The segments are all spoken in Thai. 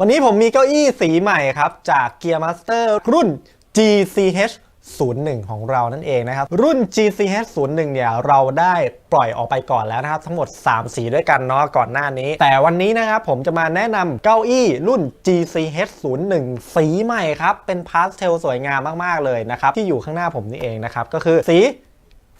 วันนี้ผมมีเก้าอี้สีใหม่ครับ จาก Gear Master รุ่น GCH 01 ของเรานั่นเองนะครับ รุ่น GCH 01 เนี่ย เราได้ปล่อยออกไปก่อนแล้วนะครับ ทั้งหมด 3 สีด้วยกันเนาะก่อนหน้านี้ แต่วันนี้นะครับผมจะมาแนะนำเก้าอี้รุ่น GCH 01 สีใหม่ครับ เป็นพาสเทลสวยงามมาก ๆ เลยนะครับ ที่อยู่ข้างหน้าผมนี่เองนะครับ ก็คือสี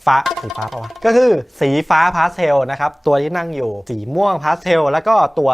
ฟ้าสีฟ้าปะวะก็คือสีฟ้าพาสเทลนะครับ ตัวที่นั่งอยู่สีม่วงพาสเทลแล้วก็ตัว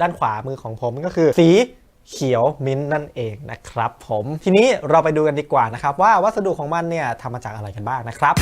ด้านขวามือของผมก็คือสีเขียวมิ้นท์นั่นเองนะครับผมทีนี้เราไปดูกันดีกว่านะครับว่าวัสดุของมันเนี่ยทำมาจากอะไรกันบ้างนะครับ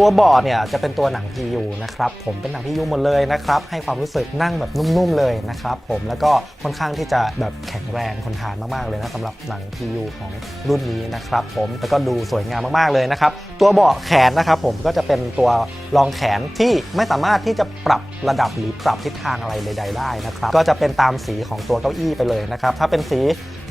ตัวเบาะเนี่ยจะเป็นตัวหนัง PU นะครับผมเป็นหนัง PU หมดเลยนะครับให้ความรู้สึกนั่งแบบนุ่มๆเลยนะครับผมแล้วก็ค่อนข้างที่จะแบบแข็งแรงทนทานมากๆเลยนะสำหรับหนัง PU ของรุ่นนี้นะครับผมแล้วก็ดูสวยงามมากๆเลยนะครับตัวเบาะแขนนะครับผมก็จะเป็นตัวรองแขนที่ไม่สามารถที่จะปรับระดับหรือปรับทิศทางอะไรใด ๆ ได้นะครับก็จะเป็นตามสีของตัวเก้าอี้ไปเลยนะครับถ้าเป็นสี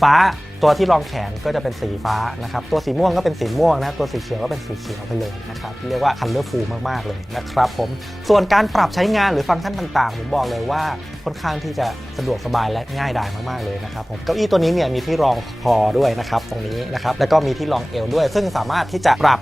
ฟ้า ตัวที่รองแขนก็จะเป็นสีฟ้านะครับ ตัวสีม่วงก็เป็นสีม่วงนะ ตัวสีเขียวก็เป็นสีเขียวไปเลยนะครับ เรียกว่าคันเลอร์ฟูลมาก ๆ เลยนะครับผม ส่วนการปรับใช้งานหรือฟังก์ชันต่าง ๆ ผมบอกเลยว่าค่อนข้างที่จะสะดวกสบายและง่ายดายมาก ๆ เลยนะครับผม เก้าอี้ตัวนี้เนี่ยมีที่รองคอด้วยนะครับตรงนี้นะครับ แล้วก็มีที่รองเอวด้วย ซึ่งสามารถที่จะปรับ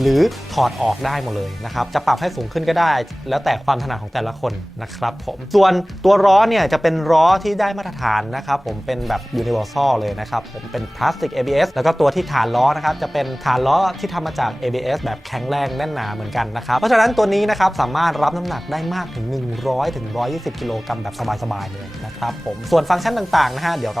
หรือถอดออกได้หมดเลยนะครับ จะปรับให้สูงขึ้นก็ได้ แล้วแต่ความถนัดของแต่ละคนนะครับผมส่วนตัวล้อเนี่ยจะเป็นล้อที่ได้มาตรฐานนะครับผมเป็นแบบ universal เลยนะครับผมเป็นพลาสติก ABS แล้วก็ตัวที่ฐานล้อนะครับจะเป็นฐานล้อที่ทำมาจาก ABS แบบแข็งแรงแน่นหนาเหมือนกันนะครับเพราะฉะนั้นตัวนี้นะครับสามารถรับน้ำหนักได้มากถึง 100ถึง120 กิโลกรัมแบบสบายๆเลยนะครับผมส่วนฟังก์ชันต่างๆนะฮะเดี๋ยวเร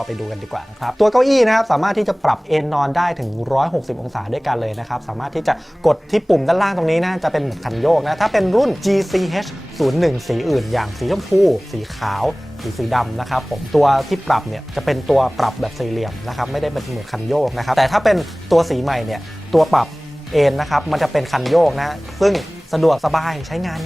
าไปดูกันดีกว่านะครับตัวเก้าอี้นะครับสามารถที่จะปรับเอนนอนได้ถึง 160 องศาด้วยกันเลยนะครับสามารถที่จะกดที่ปุ่มด้านล่างตรงนี้นะจะเป็นหมือนคันโยกนะ ถ้าเป็นรุ่น GCH 01 สีอื่น อย่างสีชมพู สีขาวหรือสีดำนะครับผมตัวที่ปรับเนี่ยจะเป็นตัวปรับแบบสี่เหลี่ยมนะครับไม่ได้เป็นเหมือนคันโยกนะครับแต่ถ้าเป็นตัวสีใหม่เนี่ยตัวปรับเอนนะครับมันจะเป็นคันโยกนะซึ่งสะดวกสบายใช้งาน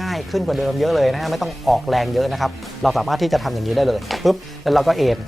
ง่ายขึ้นกว่าเดิมเยอะเลยนะฮะไม่ต้องออกแรงเยอะนะครับ เราสามารถที่จะทำอย่างนี้ได้เลยปุ๊บแล้วเราก็เอน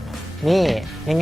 นี่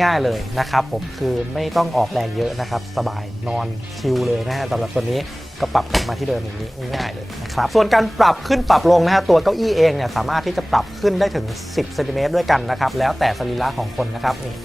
ง่ายๆเลยนะครับผมคือไม่ต้องออกแรงเยอะนะครับ สบายนอนชิลเลยนะฮะสำหรับตัวนี้ก็ปรับกลับมาที่เดิมอย่างนี้ง่ายๆเลยนะครับส่วนการปรับขึ้นปรับลงนะฮะตัวเก้าอี้เองเนี่ยสามารถที่จะปรับขึ้นได้ถึง 10เซนติเมตรด้วยกันนะครับแล้วแต่สรีระของคนนะครับนี่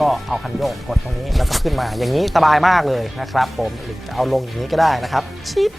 ก็เอาคันโยกกดตรงนี้แล้วก็ขึ้นมาอย่างนี้สบายมากเลยนะครับผมหรือจะเอาลงอย่างนี้ก็ได้นะครับชิป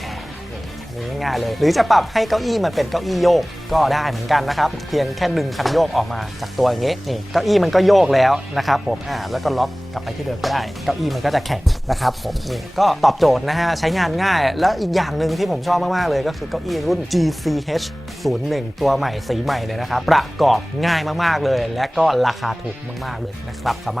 อ่านี่อันนี้ง่ายๆเลย หรือจะปรับให้เก้าอี้มันเป็นเก้าอี้โยกก็ได้เหมือนกันนะครับ เพียงแค่ดึงคันโยกออกมาจากตัวอย่างนี้นี่เก้าอี้มันก็โยกแล้วนะครับผมอ่าแล้วก็ล็อกกลับไปที่เดิมก็ได้ เก้าอี้มันก็จะแข็งนะครับผมนี่ก็ตอบโจทย์นะฮะใช้งานง่าย แล้วอีกอย่างหนึ่งที่ผมชอบมาก ๆ เลยก็คือเก้าอี้รุ่น GCH 01 ตัวใหม่สีใหม่เลยนะครับ ประกอบง่ายมาก ๆ เลย และก็ราคาถูกมาก ๆ เลยนะครับ สาม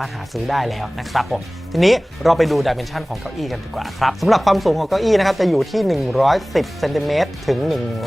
ารถหาซื้อได้แล้วนะครับผม ทีนี้เราไปดูดิเมนชันของเก้าอี้กันดีกว่าครับสำหรับความสูงของเก้าอี้นะครับจะอยู่ที่ 110เซนติเมตรถึง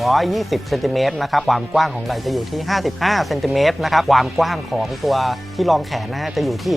120เซนติเมตรนะครับความกว้างของไหล่จะอยู่ที่ 55เซนติเมตรนะครับความกว้างของตัวที่รองแขนนะฮะจะอยู่ที่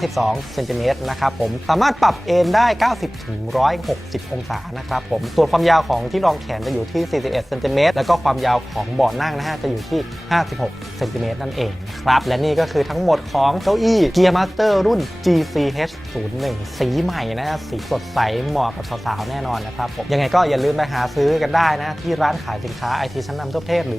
52เซนติเมตรนะครับผมสามารถปรับเอนได้ 90ถึง160 องศานะครับผมส่วนความยาวของที่รองแขนจะอยู่ที่ 41เซนติเมตรแล้วก็ความยาวของเบาะนั่งนะฮะจะอยู่ที่ 56เซนติเมตรนั่นเองครับและนี่ก็คือทั้งหมดของเก้าอี้ Gear Master รุ่น GCH 01สีใหม่นะฮะสีสดใสเหมาะกับสาวๆแน่นอนนะครับผมยังไงก็อย่าลืมไปหาซื้อกันได้นะที่ร้านขายสินค้าไอทีชั้นนำทั่วประเทศหรื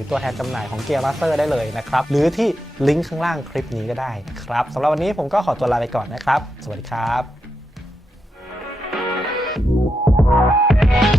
อตัวแทนจำหน่ายของ Gear Master ได้เลยนะครับ หรือที่ลิงก์ข้างล่างคลิปนี้ก็ได้นะครับสำหรับวันนี้ผมก็ขอตัวลาไปก่อนนะครับ สวัสดีครั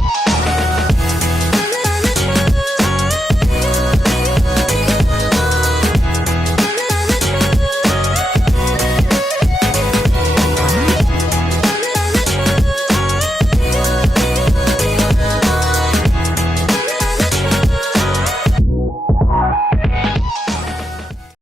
บ